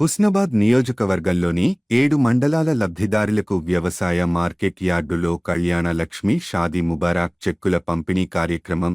హుస్నాబాద్ నియోజకవర్గంలోని ఏడు మండలాల లబ్ధిదారులకు వ్యవసాయ మార్కెట్ యార్డులో కళ్యాణ లక్ష్మి షాదీ ముబారాక్ చెక్కుల పంపిణీ కార్యక్రమం.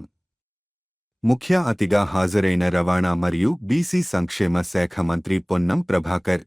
ముఖ్య అతిగా హాజరైన రవాణా మరియు బీసీ సంక్షేమ శాఖ మంత్రి పొన్నం ప్రభాకర్.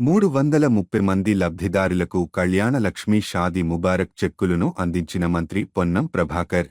మూడు వందల ముప్పై మంది లబ్ధిదారులకు కళ్యాణ లక్ష్మి షాదీ ముబారక్ చెక్కులను అందించిన మంత్రి పొన్నం ప్రభాకర్.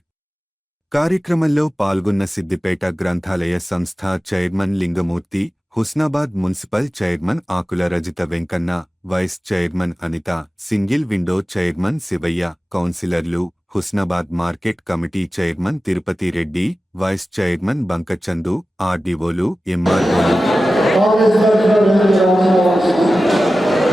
కార్యక్రమంలో పాల్గొన్న సిద్దిపేట గ్రంథాలయ సంస్థ chairman Lingamurthy Husnabad municipal chairman Akula Rajitha Venkanna vice chairman Anitha single window chairman Shivayya కౌన్సిలర్లు Husnabad market committee chairman Tirupati Reddy vice chairman Bankachandu ఆర్డీఓలు ఎంఆర్ఓలు.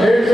డేట్స్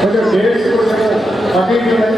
కొంచెం డేట్స్ అటు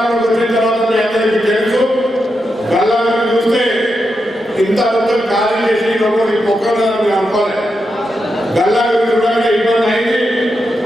గల్లాలకు వచ్చిన తర్వాత ఇంత మొత్తం ఖాళీ చేసి లోపలి పొక్కన్నారు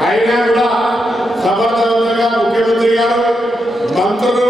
అయినా కూడా సమర్థవంతంగా ముఖ్యమంత్రి గారు మంత్రులు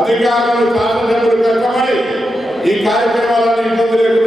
అధికారులు శాసనసభ్యులు ఈ కార్యక్రమాలను ఇబ్బంది లేకుండా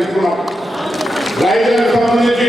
తీసుకున్నాం. రైతులకు సంబంధించి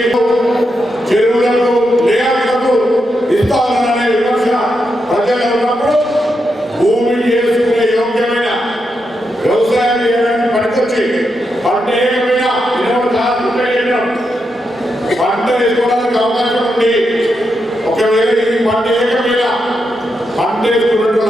చెరువులకు లేఅవులకు ఇస్తామనే వివక్ష ప్రజలు ఉన్నప్పుడు భూమి చేసుకునే యోగ్యమైన వ్యవసాయం చేయడానికి పనికొచ్చి పంట ఏమైనా పంట వేసుకోవడానికి అవకాశం ఉంది. ఒకవేళ ఇది పంట ఏకమైన పంట వేసుకున్నట్టు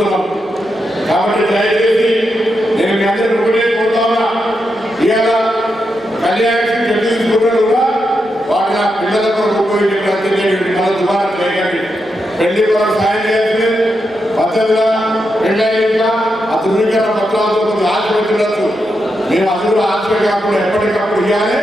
కోరుతున్నాం. కాబట్టి దయచేసి నేను మీ అందరి ఒకటే కోరుతా ఇవాళ కళ్యాణ చెట్లు తీసుకుంటారు కూడా వాటి నా పిల్లల కొరకు ఉపయోగించడానికి మన దుబారా చేయకండి పెళ్ళి కొరకు సాయం చేయాల్సింది పద్ధతిగా పెళ్ళైన ఆ ధృవీకరణ పత్రాలతో కొంచెం ఆశపెట్టినట్టు మేము అందరూ ఆశ్రయ కాకుండా ఎప్పటికప్పుడు ఇవ్వాలి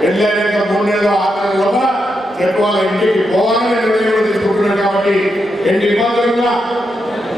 పెళ్ళైనాక మూడు నెలలు ఆరు నెలల లోపల చెప్పు ఇంటికి పోవాలని నిర్ణయం తీసుకుంటున్నాం కాబట్టి ఎన్ని ఇబ్బందులున్నా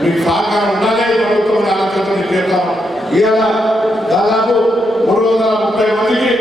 మీకు సహకారం ఉండాలి ప్రభుత్వం ఆలోచన నేను చెప్తాను ఇవాళ దాదాపు మూడు వందల ముప్పై మందికి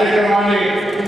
కార్యక్రమాన్ని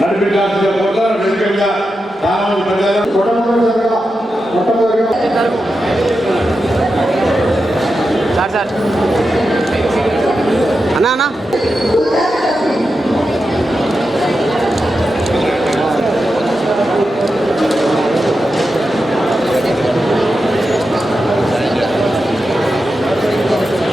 నడిపించాల్సిన కోరుతారు వేదికగా చాలా మంది ప్రజలు అన్నా అన్నా.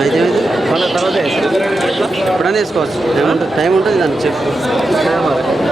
అయితే టైం ఉంటుంది దాన్ని చెప్పు.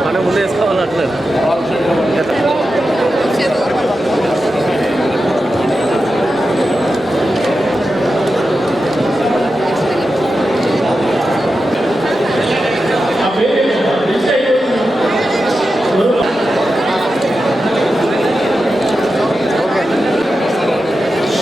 మన ముందు వేసుకోవాలట్లేదు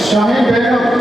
షాహీన్ బేగం ఇస్లామాబాద్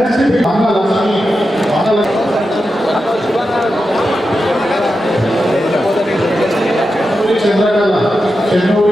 నెక్స్ట్ మంగళలక్ష్మి మంగళలక్ష్మి చంద్రకళ చెన్నూరి